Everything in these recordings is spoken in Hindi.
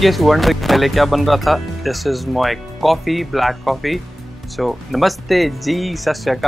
केस वंडर पहले क्या बन रहा था? This is my coffee black coffee so नमस्ते जी, सत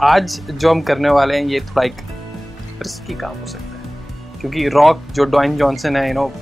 आज जो हम करने वाले हैं, ये थोड़ा एक रिस्की काम हो सकता है। क्योंकि रॉक जो डॉइन जॉनसन है यू नो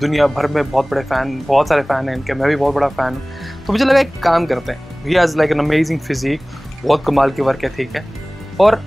दुनिया भर में बहुत बड़े फ़ैन बहुत सारे फ़ैन हैं इनके। मैं भी बहुत बड़ा फ़ैन हूँ। तो मुझे लगा एक काम करते हैं। We has like an amazing physique बहुत कमाल की वर्क है, ठीक है। और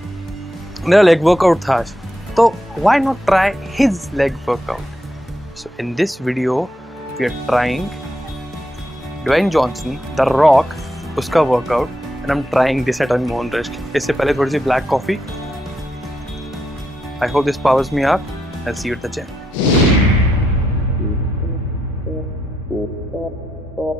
मेरा लेग वर्कआउट था आज। तो why not try his leg workout So in this video, we are trying Dwayne Johnson, The Rock, उसका workout, and I'm trying this at my own risk. इससे पहले थोड़ी सी black coffee. I hope this powers me up. I'll see you at the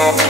Thank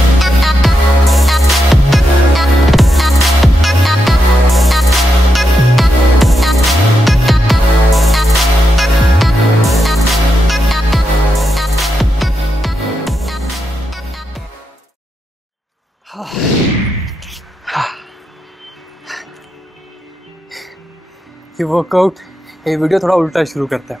workout ये वीडियो थोड़ा उल्टा शुरू करता है।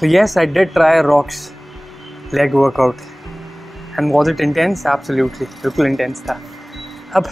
तो yes I did try Rock's leg workout and was it intense absolutely बिल्कुल इंटेंस था। अब,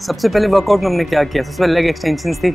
सबसे पहले वर्कआउट में हमने क्या किया? सबसे पहले लेग एक्सटेंशन थी।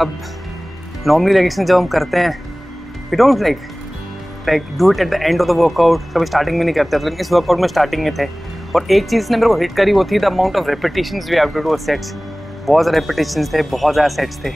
अब नॉर्मली लेग एक्सटेंशन जब हम करते हैं we don't like like do it at the end of the workout कभी स्टार्टिंग में नहीं करते, लेकिन इस वर्कआउट में स्टार्टिंग में थे। और एक चीज़ ने मेरे को हिट करी, वो थी the amount of repetition we have to do sets बहुत ज़्यादा रेपिटेशन थे, बहुत ज़्यादा सेट्स थे।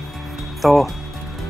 तो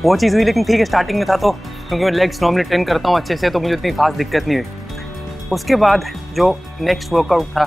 वो चीज़ हुई लेकिन ठीक है स्टार्टिंग में था तो क्योंकि मैं लेग्स नॉर्मली ट्रेन करता हूँ अच्छे से तो मुझे इतनी खास दिक्कत नहीं हुई। उसके बाद जो नेक्स्ट वर्कआउट था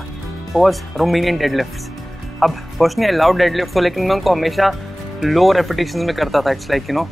वो वॉज़ रोमीनियन डेड लिफ्ट अब पर्सनली लव डेड लिफ्ट लेकिन मैं उनको हमेशा लो रेपिटेशन में करता था। It's like you know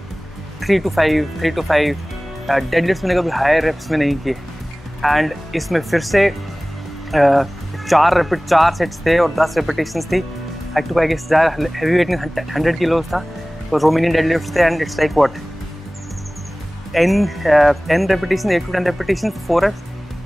three to five three to five dead lift मैंने कभी हायर रेप्स में नहीं किए। एंड इसमें फिर से uh, चार रेपिट चार सेट्स थे और दस रेपिटेशन थी। I too I guess heavy weight hundred kilos था। Romanian dead lift and it's like what ten ten repetition eight to ten repetition for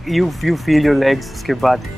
you you feel your legs उसके बाद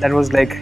दैट वॉज़ लाइक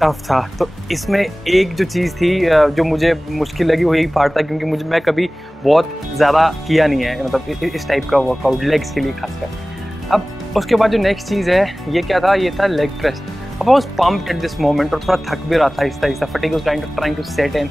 टफ था तो इसमें एक जो चीज़ थी जो मुझे मुश्किल लगी वही पार्ट था क्योंकि मुझे, मैं कभी बहुत ज़्यादा किया नहीं है मतलब इस टाइप का वर्कआउट लेग्स के लिए खासकर। अब उसके बाद जो नेक्स्ट चीज़ है, ये क्या था? ये था लेग प्रेस अब was pumped at this moment और थोड़ा थक भी रहा था, इस तरह fatigue was trying to set in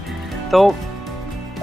तो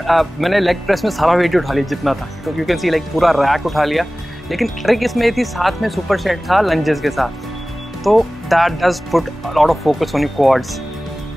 आ, मैंने लेग प्रेस में सारा वेट उठा लिया जितना था। तो यू कैन सी लाइक पूरा रैक उठा लिया। लेकिन ट्रिक इसमें थी साथ में सुपर सेट था लंजेस के साथ। तो that does put lot of focus on you quads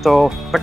तो but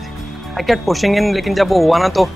I kept pushing in लेकिन जब वो हुआ ना तो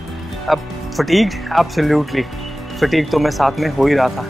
अब फटीग एब्सोल्युटली फटीक तो मैं साथ में हो ही रहा था।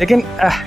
लेकिन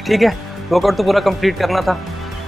ठीक है वर्कआउट तो पूरा कंप्लीट करना था।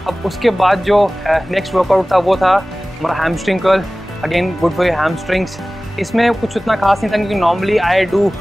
अब उसके बाद जो नेक्स्ट वर्कआउट था वो था हमारा hamstring curl again good for hamstrings इसमें कुछ उतना खास नहीं था क्योंकि normally I do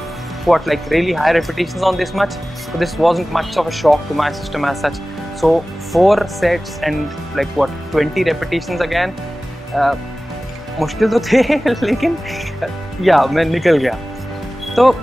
what like really high repetitions on this much so this wasn't much of a shock to my system as such. So four sets and like what 20 repetitions again uh, मुश्किल तो थे लेकिन या मैं निकल गया। तो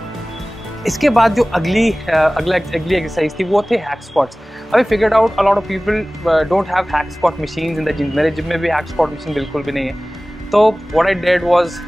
इसके बाद जो अगली अगला अगली एक्सरसाइज थी वो थे हैक स्क्वाट्स अभी figured out a lot of people don't have hack squat machines in the gym मेरे जिम में भी हैक स्क्वाट मशीन बिल्कुल भी नहीं है। तो वॉट आई डेड वॉज़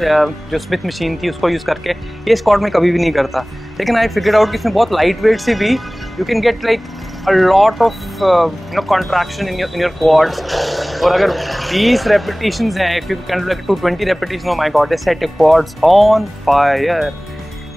जो स्मिथ मशीन थी, उसको यूज़ करके, ये स्क्वाट में कभी भी नहीं करता। लेकिन आई फिगर आउट कि इसमें बहुत लाइट वेट से भी you can get like a lot of you know contraction in your in your quads और अगर 20 रेपिटेशंस हैं if you can like to 20 repetition oh my god set quads on fire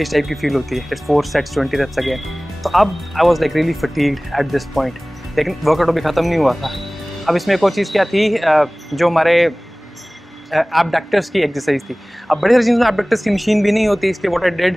इस टाइप की फील होती है। It's four sets twenty reps again तो अब I was like really fatigued at this point लेकिन वर्कआउट अभी ख़त्म नहीं हुआ था। अब इसमें एक और चीज़ क्या थी जो हमारे एबडक्टर्स की एक्सरसाइज थी। अब बड़े सारी चीज़ों में एबडक्टर्स की मशीन भी नहीं होती इसलिए वॉट आई डेड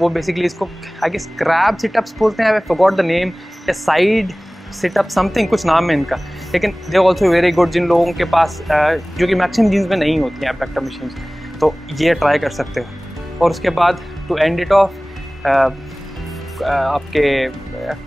वो बेसिकली इसको आगे स्क्रैब सिटअप्स बोलते हैं आई फॉरगॉट द नेम या साइड सिटअप समथिंग कुछ नाम है इनका। लेकिन दे ऑल्सो वेरी गुड जिन लोगों के पास uh, जो कि मैक्सिमम जीन्स में नहीं होती हैं एबडक्टर मशीन तो ये ट्राई कर सकते हो। और उसके बाद टू एंड इट ऑफ़ आपके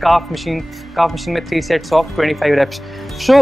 काफ मशीन काफ मशीन में three sets of twenty five reps so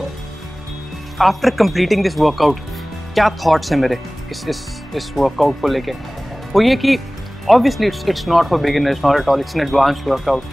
after completing this workout क्या थाट्स हैं मेरे इस इस इस वर्कआउट को लेके? वो ये कि obviously it's it's not for beginners not at all it's an advance workout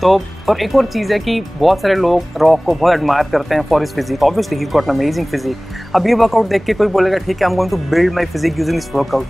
तो और एक और चीज़ है कि बहुत सारे लोग रॉक को बहुत एडमायर करते हैं फॉर इस physique obviously he got amazing physique अब ये वर्कआउट देख के कोई बोलेगा, ठीक है I am going to build my physique using this workout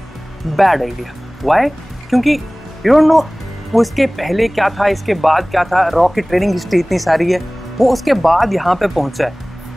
bad idea why क्योंकि यू डोंट नो वो इसके पहले क्या था, इसके बाद क्या था. रॉक की ट्रेनिंग हिस्ट्री इतनी सारी है. वो उसके बाद यहाँ पे पहुँचा है.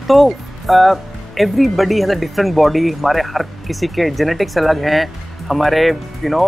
तो everybody has a different body हमारे हर किसी के जेनेटिक्स अलग हैं। हमारे यू नो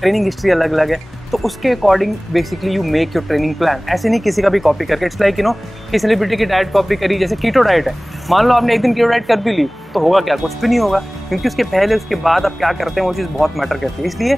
ट्रेनिंग हिस्ट्री अलग अलग है। तो उसके according basically you make your training plan ऐसे नहीं किसी का भी कॉपी करके। इट्स लाइक यू नो कि सेलिब्रिटी की डाइट कॉपी करी। जैसे कीटो डाइट है। मान लो आपने एक दिन कीटो डाइट कर भी ली तो होगा क्या? कुछ भी नहीं होगा। क्योंकि उसके पहले, उसके बाद आप क्या करते हैं, वो चीज़ बहुत मैटर करती है। इसलिए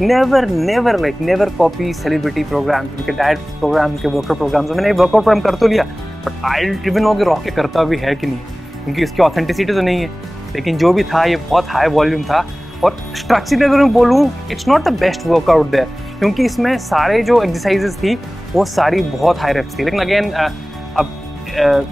never never like never copy celebrity program उनके डाइट प्रोग्राम उनके वर्कआउट प्रोग्राम मैंने वर्कआउट प्रोग्राम कर तो लिया बट आई इवन नो कि रॉक करता भी है कि नहीं। क्योंकि इसकी ऑथेंटिसिटी तो नहीं है। लेकिन जो भी था, ये बहुत हाई वॉल्यूम था। और स्ट्रक्चरली अगर मैं बोलूँ it's not the best workout there क्योंकि इसमें सारे जो एक्सरसाइजेस थी, वो सारी बहुत हाई रेप्स थी। लेकिन अगेन अब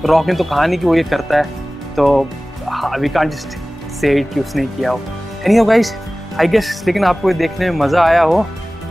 रॉक ने तो कहा नहीं कि वो ये करता है तो वी कान जस्ट से कि उसने किया हो। एनी हो गाइस आई गेस लेकिन आपको ये देखने में मज़ा आया हो।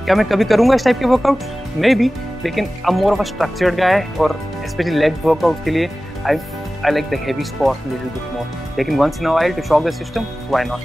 क्या मैं कभी करूँगा इस टाइप के वर्कआउट मे बी लेकिन अब मोर ऑफ़ अ स्ट्रक्चर्ड गाय और स्पेशली लेग वर्कआउट के लिए आई I like the heavy sport a little bit more. Taking once in a while to shock the system, why not?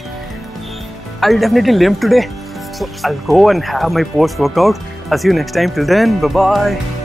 I'll definitely limp today. So I'll go and have my post workout. I'll see you next time. Till then, bye bye.